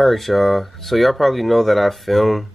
Alright y'all, so y'all probably know that I film,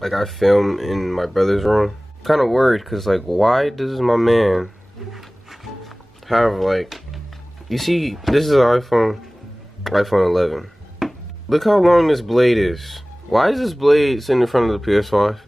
like I film in my brother's room. Kind of worried cause like why does my man have like, you see this is an iPhone, iPhone 11. Look how long this blade is. Why is this blade sitting in front of the PS5?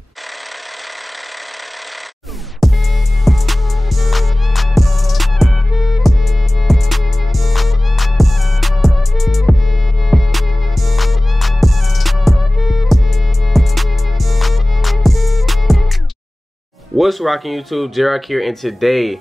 What's rocking YouTube? JayRock here and today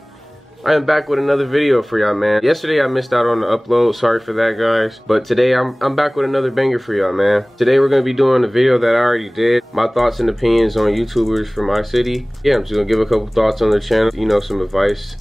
I am back with another video for y'all man. Yesterday I missed out on the upload, sorry for that guys. But today I'm, I'm back with another banger for y'all man. Today we're gonna be doing a video that I already did. My thoughts and opinions on YouTubers from my city. Yeah, I'm just gonna give a couple thoughts on the channel. You know, some advice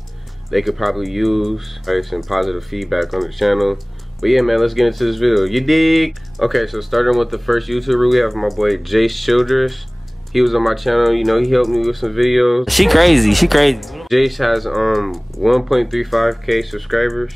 they could probably use. Some positive feedback on the channel. But yeah, man, let's get into this video. You dig? Okay, so starting with the first YouTuber, we have my boy Jace Childress. He was on my channel, you know, he helped me with some videos. She crazy, she crazy. Jace has um 1.35k subscribers.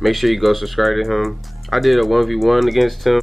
Make sure you go subscribe to him. I did a 1v1 against him.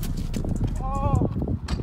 Oh,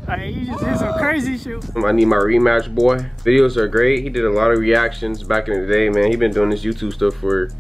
hey, you just did some crazy shit. I need my rematch, boy. Videos are great. He did a lot of reactions back in the day, man. He been doing this YouTube stuff for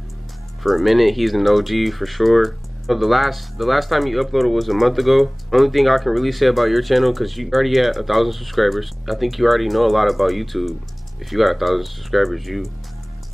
for a minute. He's an OG for sure. The last the last time you uploaded was a month ago. Only thing I can really say about your channel, because you already had a thousand subscribers. I think you already know a lot about YouTube. If you got a thousand subscribers, you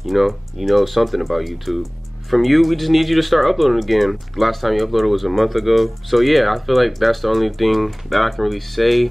you know, you know something about YouTube. From you, we just need you to start uploading again. Last time you uploaded was a month ago. So yeah, I feel like that's the only thing that I can really say.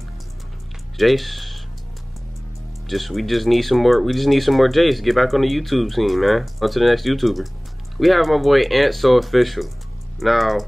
Jace, just we just need some more. We just need some more Jace. Get back on the YouTube scene, man. On to the next YouTuber. We have my boy Ant So Official. Now,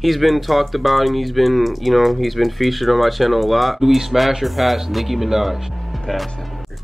he's been talked about and he's been, you know, he's been featured on my channel a lot. Do we smash or pass Nicki Minaj? Pass.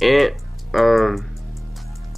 And, um,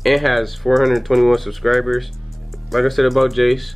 it has 421 subscribers. Like I said about Jace,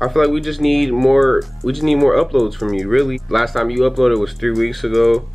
I feel like we just need more, we just need more uploads from you, really. Last time you uploaded was three weeks ago.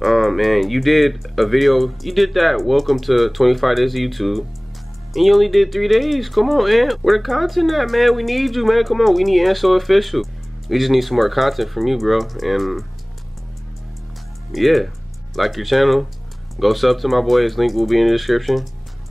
Um, and you did a video, you did that welcome to 25 days of YouTube and you only did three days. Come on, man. Where the content at, man? We need you, man. Come on. We need Ant So Official. We just need some more content from you, bro. And yeah, like your channel. Go sub to my boy. His link will be in the description.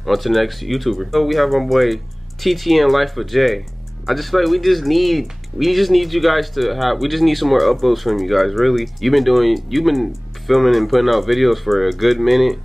On to the next YouTuber. So we have my boy TTN Life of Jay. I just feel like we just need we just need you guys to have we just need some more uploads from you guys really you've been doing you've been filming and putting out videos for a good minute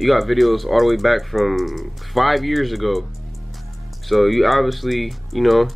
you got videos all the way back from five years ago. So you obviously, you know,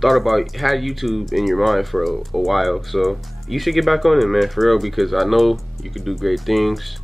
thought about had YouTube in your mind for a, a, while. So you should get back on it, man, for real, because I know you can do great things.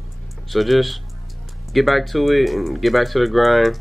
So just get back to it and get back to the grind.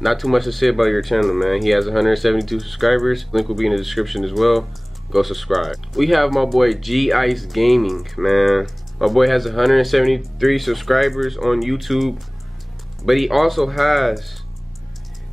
Not too much to say about your channel, man. He has 172 subscribers. Link will be in the description as well. Go subscribe. We have my boy G Ice Gaming, man. My boy has 173 subscribers on YouTube, but he also has,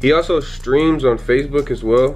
he also streams on Facebook as well.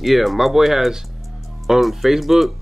Yeah, my boy has on Facebook,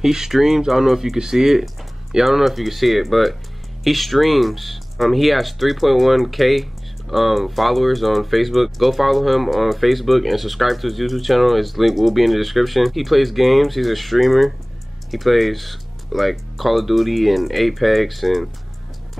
he streams. I don't know if you can see it. Yeah, I don't know if you can see it, but he streams. Um, he has 3.1k um, followers on Facebook. Go follow him on Facebook and subscribe to his YouTube channel. His link will be in the description. He plays games. He's a streamer. He plays like Call of Duty and Apex and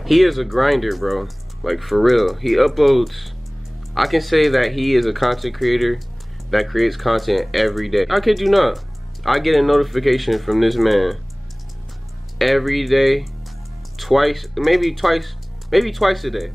he is a grinder, bro. Like for real. He uploads I can say that he is a content creator that creates content every day. I kid you not. I get a notification from this man every day, twice, maybe twice, maybe twice a day.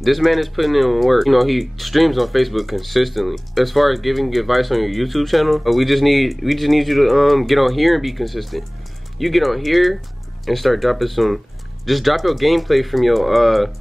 This man is putting in work. You know, he streams on Facebook consistently. As far as giving advice on your YouTube channel, we just need we just need you to um get on here and be consistent you get on here and start dropping some just drop your gameplay from your uh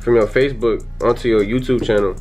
from your Facebook onto your YouTube channel.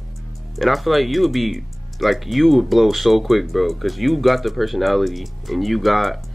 And I feel like you would be like you would blow so quick, bro, cuz you got the personality and you got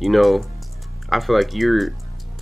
you know, I feel like you're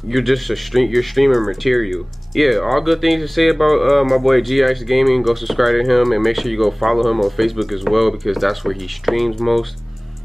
you're just a stream you're streamer material. Yeah, all good things to say about uh, my boy G Ice Gaming. Go subscribe to him and make sure you go follow him on Facebook as well because that's where he streams most.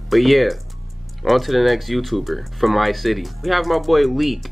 But yeah, on to the next YouTuber from my city. We have my boy Leek.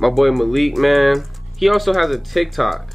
My boy Malik, man. He also has a TikTok.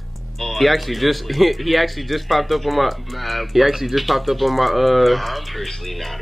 He actually just he actually just popped up on my he actually just popped up on my uh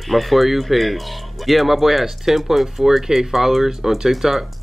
my for you page. Yeah, my boy has 10.4k followers on TikTok.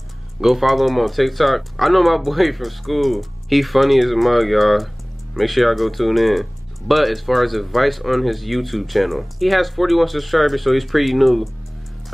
Go follow him on TikTok. I know my boy from school. He funny as a mug, y'all. Make sure y'all go tune in. But as far as advice on his YouTube channel, he has 41 subscribers, so he's pretty new.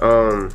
Um,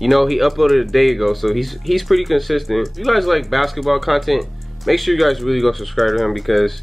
you know, he uploaded a day ago, so he's he's pretty consistent. If you guys like basketball content, make sure you guys really go subscribe to him because,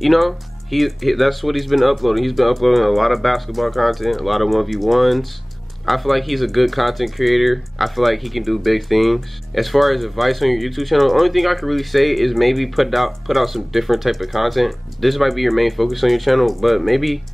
you know, he, he that's what he's been uploading. He's been uploading a lot of basketball content, a lot of 1v1s. I feel like he's a good content creator. I feel like he can do big things. As far as advice on your YouTube channel, the only thing I can really say is maybe put out put out some different type of content. This might be your main focus on your channel, but maybe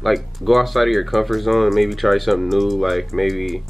like go outside of your comfort zone and maybe try something new, like maybe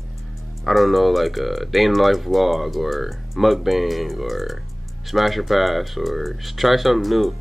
I don't know, like a day in the life vlog or mukbang or smash or pass or try something new.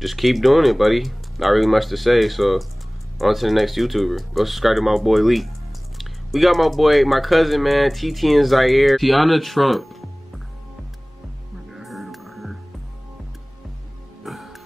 Just keep doing it, buddy. Not really much to say, so on to the next YouTuber. Go subscribe to my boy Lee. We got my boy, my cousin, man, TTN Zahir. Tiana Trump.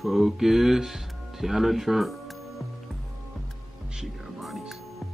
Focus. Tiana Trump.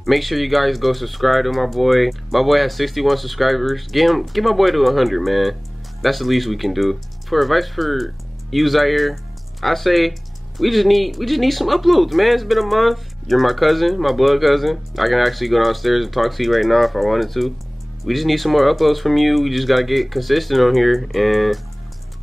Make sure you guys go subscribe to my boy. My boy has 61 subscribers. Get him, get my boy to 100, man. That's the least we can do. For advice for you, Zahir, I say we just need we just need some uploads, man. It's been a month. You're my cousin, my blood cousin. I can actually go downstairs and talk to you right now if I wanted to. We just need some more uploads from you. We just gotta get consistent on here and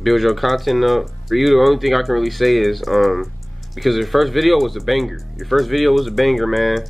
build your content up. For you, the only thing I can really say is um because your first video was a banger. Your first video was a banger, man.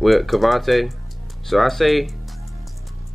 With Cavante. So I say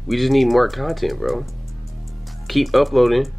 we just need more content, bro. Keep uploading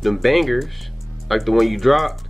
them bangers like the one you dropped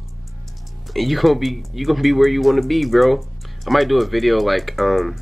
and you gonna be you gonna be where you want to be bro i might do a video like um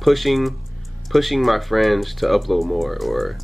pushing pushing my friends to upload more or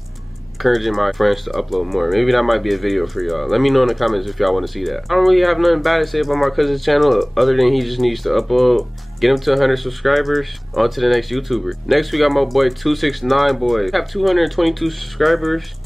encouraging my friends to upload more. Maybe that might be a video for y'all. Let me know in the comments if y'all want to see that. I don't really have nothing bad to say about my cousin's channel other than he just needs to upload get him to 100 subscribers on to the next youtuber. Next we got my boy 269 boy. Have 222 subscribers.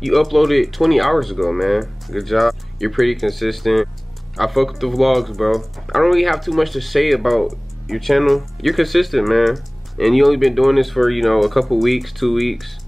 You uploaded 20 hours ago man. Good job. You're pretty consistent. I fuck with the vlogs, bro. I don't really have too much to say about your channel. You're consistent, man. And you only been doing this for, you know, a couple weeks, two weeks.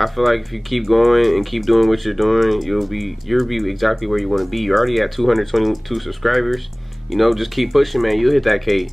I feel like if you keep going and keep doing what you're doing, you'll be you'll be exactly where you want to be. You're already at 222 subscribers. You know, just keep pushing, man. You'll hit that K.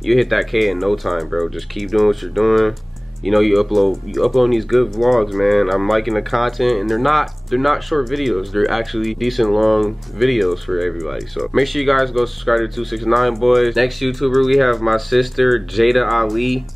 You hit that K in no time, bro. Just keep doing what you're doing you know you upload you upload these good vlogs man i'm liking the content and they're not they're not short videos they're actually decent long videos for everybody so make sure you guys go subscribe to 269 boyz next youtuber we have my sister jada ali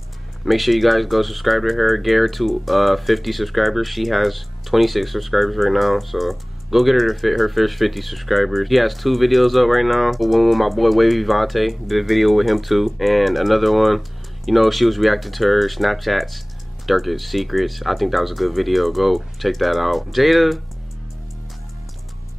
make sure you guys go subscribe to her get her to uh 50 subscribers she has 26 subscribers right now so Go get her to fit her first 50 subscribers. He has two videos up right now. One with my boy Wavy Vante, did a video with him too. And another one you know, she was reacting to her Snapchats, darkest secrets. I think that was a good video. Go check that out. Jada,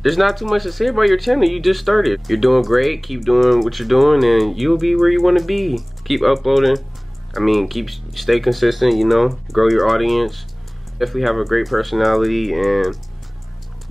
there's not too much to say about your channel. You just started. You're doing great. Keep doing what you're doing and you'll be where you want to be. Keep uploading. I mean, keep stay consistent, you know, grow your audience. Definitely have a great personality and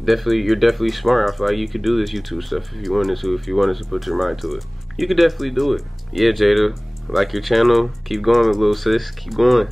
definitely you're definitely smart. I feel like you could do this YouTube stuff if you wanted to, if you wanted to put your mind to it. You could definitely do it. Yeah, Jada, like your channel. Keep going with little sis. Keep going.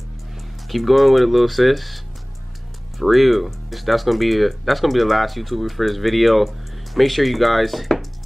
Keep going with it, little sis. For real. That's gonna be a, that's gonna be the last YouTuber for this video. Make sure you guys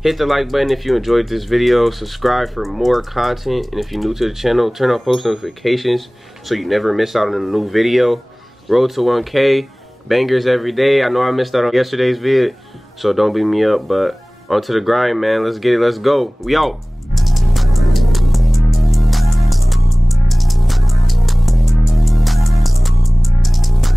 hit the like button if you enjoyed this video. Subscribe for more content. And if you're new to the channel, turn on post notifications so you never miss out on a new video. Road to 1K. Bangers every day. I know I missed out on yesterday's vid. So don't beat me up. But onto the grind, man. Let's get it. Let's go. We out.